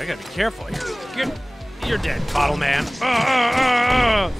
I gotta be careful here. Get, you're dead, bottle man. Uh, uh, uh.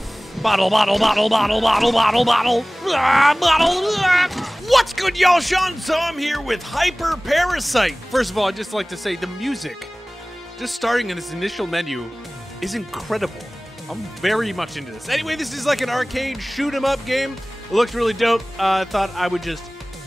Bottle, bottle, bottle, bottle, bottle, bottle, bottle, ah, bottle. ah. What's good, y'all? Shaun So I'm here with HyperParasite. First of all, I'd just like to say the music, just starting in this initial menu, is incredible. I'm very much into this. Anyway, this is like an arcade shoot 'em up game. It looks really dope. Uh, I thought I would just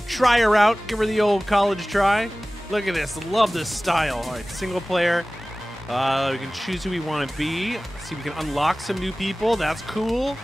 try her out, give her the old college try. Look at this. Love this style. All right, single player. Uh, we can choose who we want to be. See, we can unlock some new people. That's cool.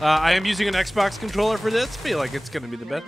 Uh, I am using an Xbox controller for this. Feel like it's going to be the best.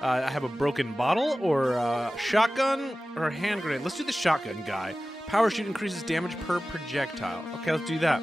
Uh, I have a broken bottle or a shotgun or a hand grenade. Let's do the shotgun guy. Power shoot increases damage per projectile. Okay, let's do that.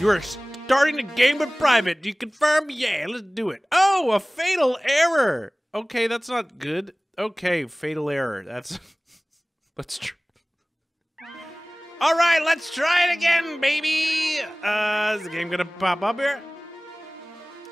You are starting the game with private. Do you confirm? Yeah, let's do it. Oh, a fatal error. Okay, that's not good. Okay, fatal error. That's let's try. All right, let's try it again, baby. Uh, is the game gonna pop up here?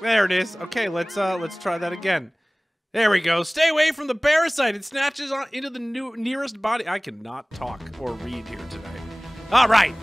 There it is. Okay, let's uh, let's try that again. There we go. Stay away from the parasite. It snatches on into the new, nearest body. I cannot talk or read here today. All right.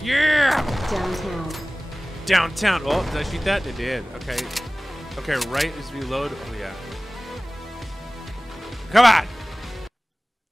Yeah. Downtown. Downtown. Oh, did I shoot that? It did. Okay. Okay, right is reload. Oh, yeah. Come on.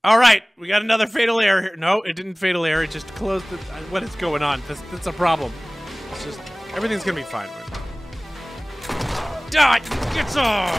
All right, we got another fatal error here. No, it didn't fatal error. It just closed the... Uh, what is going on? That's, that's a problem. It's just... Everything's to be fine. Die! Get some!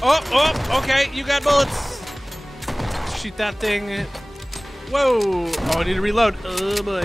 Oh, oh, okay. You got bullets. Shoot that thing. Whoa! Oh, I need to reload. Oh, boy.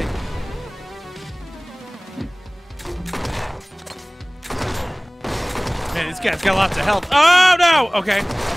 Man, this guy's got lots of health. Oh, no! Okay.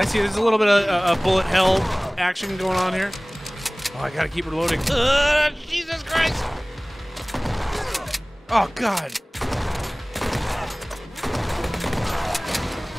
I see there's a little bit of uh, bullet hell action going on here. Oh, I gotta keep reloading. Uh, Jesus Christ! Oh, God.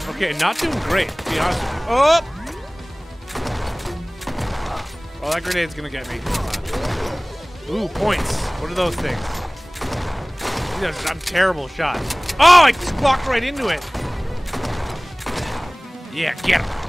Okay, not doing great, to be honest with you. Oh! Oh, that grenade's gonna get me. Ooh, points. What are those things? I'm terrible shot. Oh, I just walked right into it. Yeah, get him.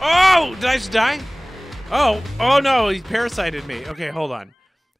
Oh, did I just die? Oh, oh no, he parasited me. Okay, hold on.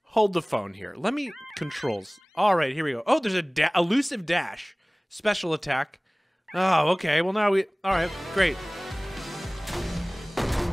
Hold the phone here. Let me controls. All right, here we go. Oh, there's a da elusive dash, special attack. Oh, okay. Well, now we. All right, great.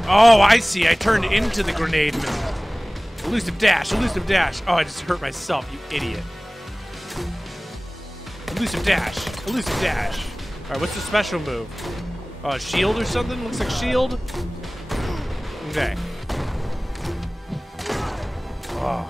Oh, I see. I turned into the grenade. Elusive dash, elusive dash. Oh, I just hurt myself, you idiot. Elusive dash, elusive dash. All right, what's the special move? Uh, shield or something? Looks like shield. Okay. Oh.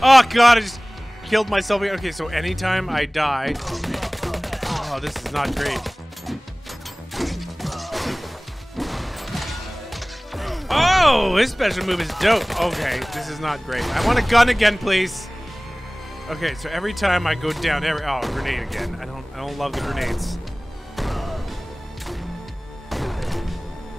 oh God, I just killed myself. Okay, so anytime I die, oh, this is not great. Oh, his special move is dope. Okay, this is not great. I want a gun again, please. Okay, so every time I go down, every oh, grenade again. I don't, I don't love the grenades.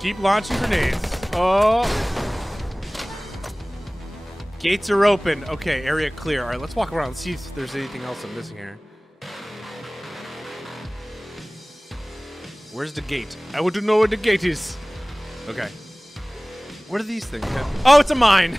Keep launching grenades. Oh. Gates are open. Okay, area clear. All right, let's walk around and see if there's anything else I'm missing here. Where's the gate? I want to know where the gate is. Okay. What are these things? Oh, it's a mine.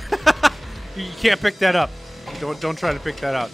you can't pick that up. Don't don't try to pick that up.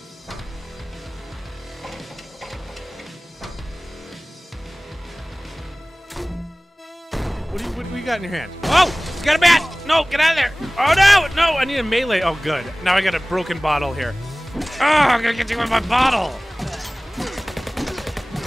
Got in your hand? Oh, got a bat. No, get out of there. Oh no, no, I need a melee. Oh, good. Now I got a broken bottle here. Oh, I'm gonna get you with my bottle.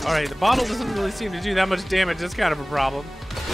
All right, the bottle doesn't really seem to do that much damage. That's kind of a problem.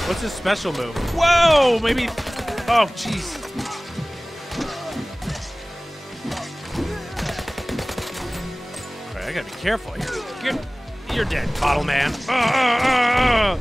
What's his special move? Whoa, maybe. Oh, jeez. Alright, I gotta be careful here. Get, you're dead, bottle man. Uh, uh, uh,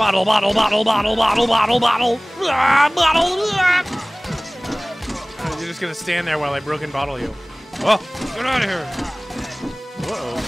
bottle, bottle, bottle, bottle, bottle, bottle, bottle. Uh, bottle. Uh. You're just gonna stand there while I broken bottle you. Oh, get out of here. Uh oh.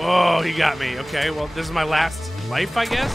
Oh, he got me. Okay, well, this is my last life, I guess.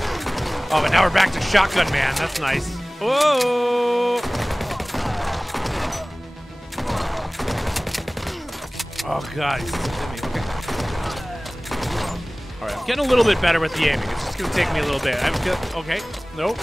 Oh, but now we're back to Shotgun Man. That's nice. Whoa! Oh, God. He's me. Okay. All right, I'm getting a little bit better with the aiming. It's just gonna take me a little bit. I'm good. Okay, nope.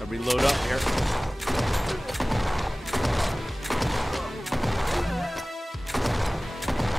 I reload up here.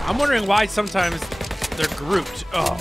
I'm wondering why sometimes they're grouped. Oh.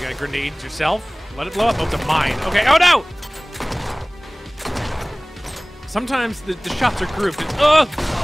You got grenades yourself? Let it blow up. Oh, it's a mine. Okay. Oh, no! Sometimes the, the shots are grouped. Oh!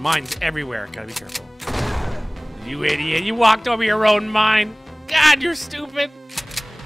Mine's everywhere. Gotta be careful. You idiot. You walked over your own mine. God, you're stupid.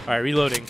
All right, reloading.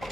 I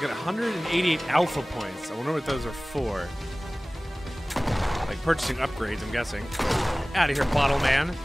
got 188 alpha points. I wonder what those are for. Like purchasing upgrades, I'm guessing. Out of here, bottle man.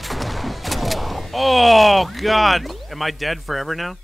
Oh, God. Am I dead forever now?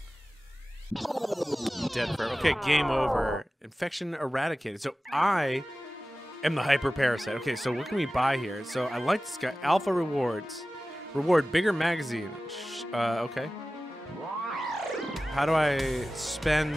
Dead forever. Okay, game over. Infection eradicated. So I am the hyper parasite. Okay, so what can we buy here? So I like this guy. Alpha rewards. Reward bigger magazine. Uh, okay. How do I spend...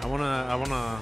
I wanna, I wanna.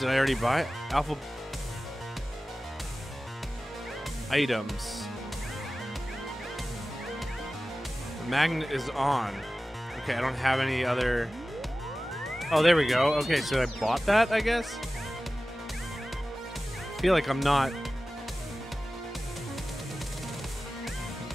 Did I already buy it? Alpha items. The magnet is on. Okay, I don't have any other. Oh, there we go. Okay, so I bought that, I guess. I feel like I'm not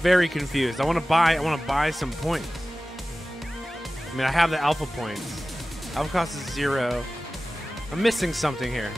very confused. I want to buy. I want to buy some points. I mean, I have the alpha points. Alpha cost is zero. I'm missing something here.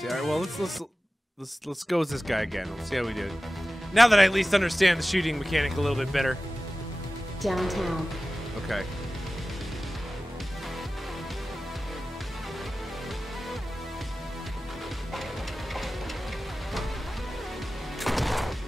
See. All right. Well, let's let's let's let's go with this guy again. Let's see how we do. Now that I at least understand the shooting mechanic a little bit better. Downtown. Okay.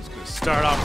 Gonna start off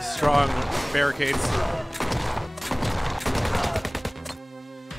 strong barricades.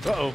Uh-oh.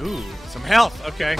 Ooh, some health. Okay.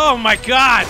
Oh my god!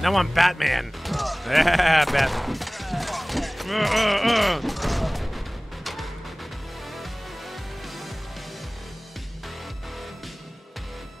Now I'm Batman. Yeah, Batman. Uh, uh,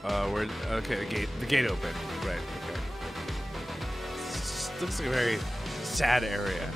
uh. Uh? Okay, the gate. The gate open. Right. Okay. This looks like a very sad area.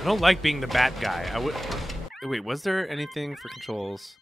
I don't like being the bat guy. I would. Wait, was there anything for controls?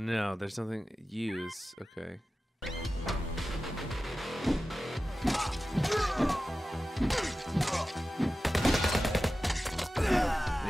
No, there's nothing. Use. Okay.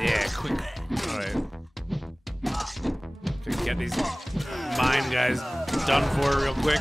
Yeah, quick. All right. Okay, get these mine guys done for real quick.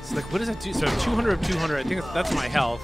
It's like, what does that do? So 200 of 200, I think that's my health.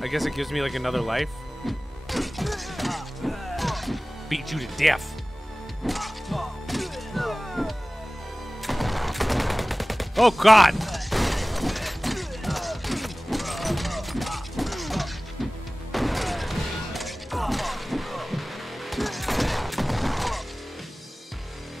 I guess it gives me like another life. Beat you to death. Oh God!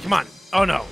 Come on. Oh no.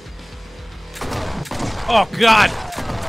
Oh God.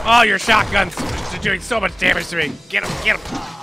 Oh, your shotgun's are doing so much damage to me. Get him, get him.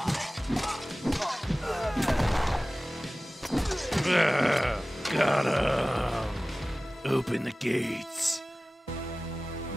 Got him. Open the gates.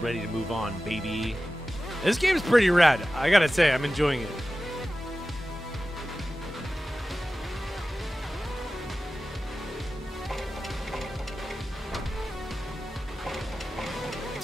Ready to move on, baby. This game's pretty rad. I gotta say, I'm enjoying it.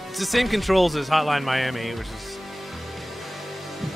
It's the same controls as Hotline Miami, which is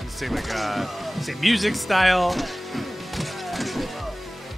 the same like uh, same music style.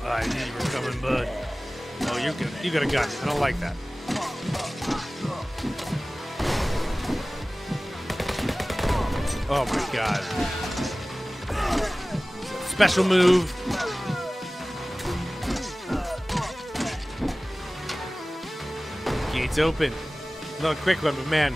I knew you were coming, bud. Oh, you got you got a gun. I don't like that. Oh my god. Special move. Gates open. Not a quick one, but man,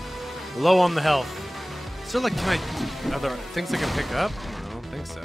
low on the health. So like, can I? Are there things I can pick up? I don't think so.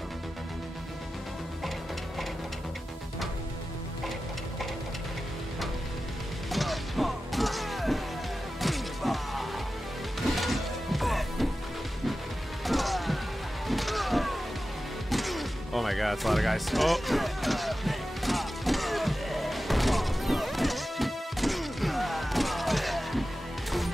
God, that's a lot of guys. Oh.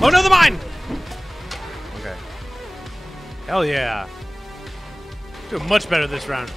Oh no, the mine! Okay. Hell yeah. Doing much better this round.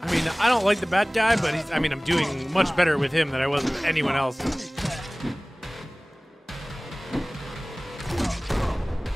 I mean, I don't like the bad guy, but he's, I mean, I'm doing much better with him than I was with anyone else.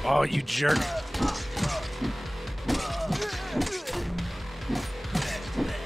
Oh, you jerk.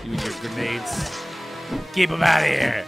You and your grenades. Keep him out of here.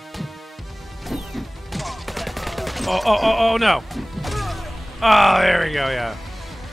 Oh, oh, oh, oh, no. Oh, there we go, yeah.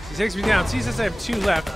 He takes me down. See, since I have two left.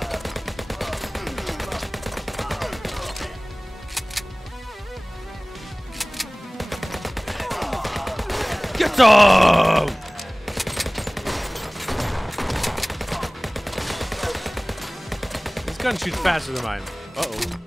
Get some! Gun shoots faster than mine. Uh-oh.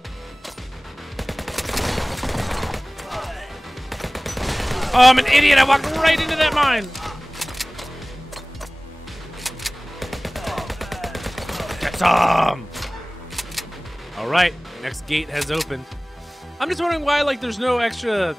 Oh, I'm an idiot. I walked right into that mine. Get some. All right, next gate has opened. I'm just wondering why, like, there's no extra,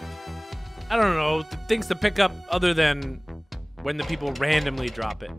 I don't know, th- things to pick up other than when the people randomly drop it.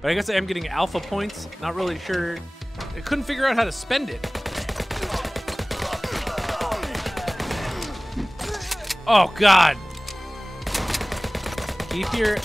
But I guess I am getting alpha points. Not really sure. I couldn't figure out how to spend it. Oh, God. Keep your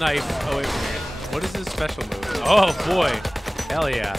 knife. Oh, wait, wait. What is this special move? Oh, boy. Hell yeah.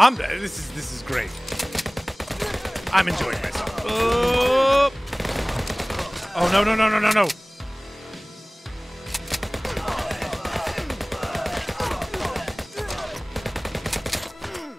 I'm this is this is great. I'm enjoying myself. Oh, oh no no no no no no.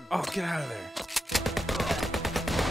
Oh, get out of there.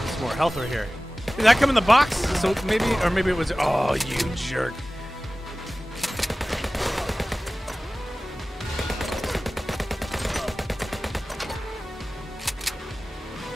There's more health right here. Did that come in the box? So maybe, or maybe it was. Oh, you jerk.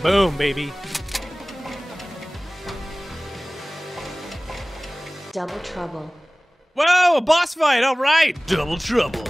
Boom, baby. Double trouble. Whoa, a boss fight. All right. Double trouble.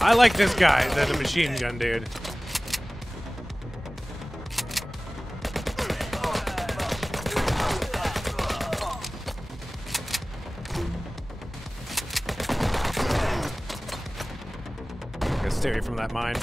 I like this guy, the, the machine gun dude. Away from that mine.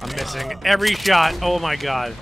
I'm missing every shot. Oh my god.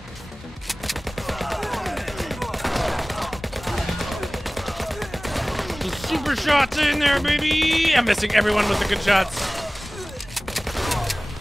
The super shots in there, baby! I'm missing everyone with the good shots.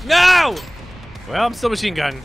No! Well, I'm still machine gun.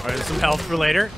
Alright, some health for later.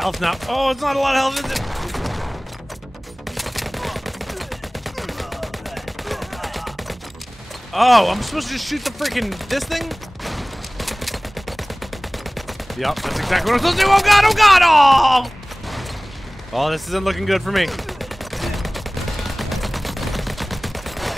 Health now. Oh, it's not a lot of health, is it? Oh, I'm supposed to just shoot the freaking this thing? Yep, that's exactly what I'm supposed to do. Oh god, oh god, oh! Oh, this isn't looking good for me.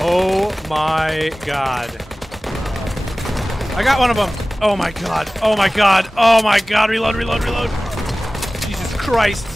Oh my god. I got one of them. Oh my god. Oh my god. Oh my god. Reload, reload, reload. Christ.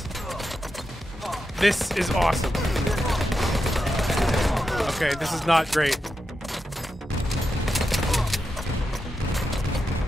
This is awesome. Okay, this is not great.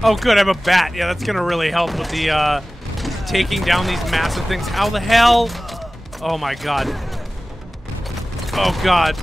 Oh, good. I have a bat. Yeah, that's to really help with the uh, taking down these massive things. How the hell? Oh my god. Oh god.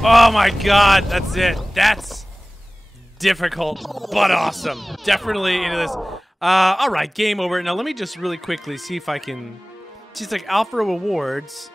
Oh my god, that's it. That's difficult, but awesome. Definitely into this. Uh, all right, game over. Now let me just really quickly see if I can. She's like Alpha Rewards,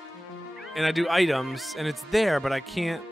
and I do items, and it's there, but I can't.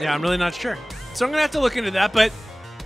Yeah, I'm really not sure. So I'm gonna have to look into that. But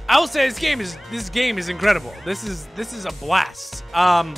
I will say this game is this game is incredible. This is this is a blast. Um,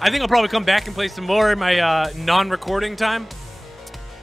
I think I'll probably come back and play some more in my uh, non-recording time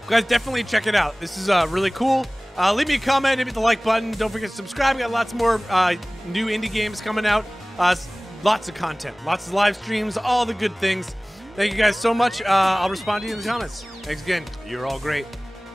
guys, definitely check it out. This is uh, really cool. Uh, leave me a comment, hit the like button. Don't forget to subscribe. We got lots more uh, new indie games coming out. Uh, lots of content, lots of live streams, all the good things. Thank you guys so much. Uh, I'll respond to you in the comments. Thanks again. You're all great.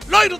Later.